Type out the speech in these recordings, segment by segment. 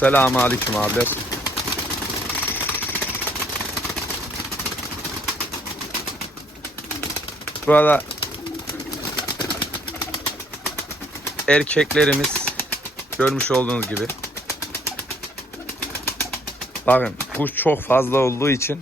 Selamun Aleyküm abiler. Burada erkeklerimiz görmüş olduğunuz gibi. Bakın kuş çok fazla olduğu için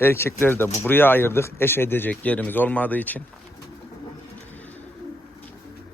erkekleri de bu buraya ayırdık. Eş edecek yerimiz olmadığı için.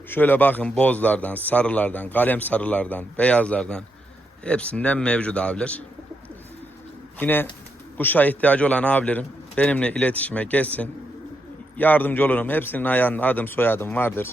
Şöyle bakın bozlardan, sarılardan, kalem sarılardan, beyazlardan hepsinden mevcut abiler. Yine kuşa ihtiyacı olan abilerim benimle iletişime geçsin. Yardımcı olurum. Hepsinin ayağında adım soyadım vardır.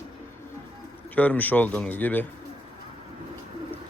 Görmüş olduğunuz gibi.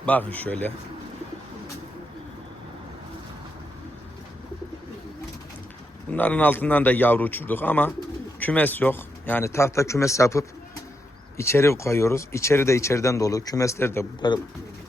Bakın şöyle. Bunların altından da yavru uçurduk ama kümes yok. Yani tahta kümes yapıp içeri koyuyoruz. İçeri de içeriden dolu. Kümesler de burada-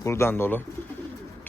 buradan dolu.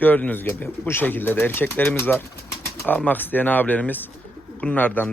Gördüğünüz gibi bu şekilde de erkeklerimiz var. Almak isteyen abilerimiz bunlardan